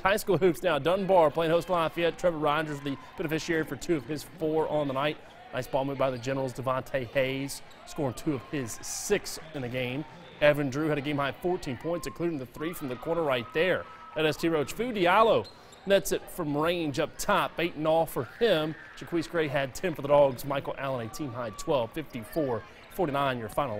high school hoops now. Dunbar playing host to Lafayette. Trevor Rogers, the beneficiary for two of his four on the night. Nice ball move by the Generals. Devontae Hayes scoring two of his six in the game. Evan Drew had a game high 14 points, including the three from the corner right there at ST Roach. Fu Diallo nets it from range up top, eight and all for him. Jaquise Gray had 10 for the Dogs. Michael Allen, a team high 12, 54 49. Your final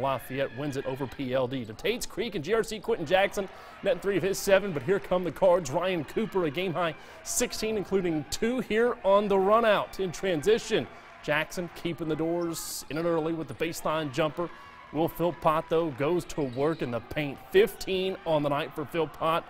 Lafayette wins it over PLD. To Tates Creek and GRC Quentin Jackson netting three of his seven, but here come the cards. Ryan Cooper, a game high 16, including two here on the run out in transition. Jackson keeping the doors in and early with the baseline jumper. Will Philpott, though, goes to work in the paint. 15 on the night for Philpott.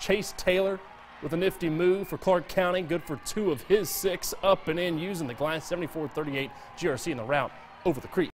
Chase Taylor with a nifty move for Clark County. Good for two of his six up and in using the glass 74 38 GRC in the rout over the creek.